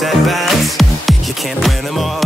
setbacks. You can't win them all.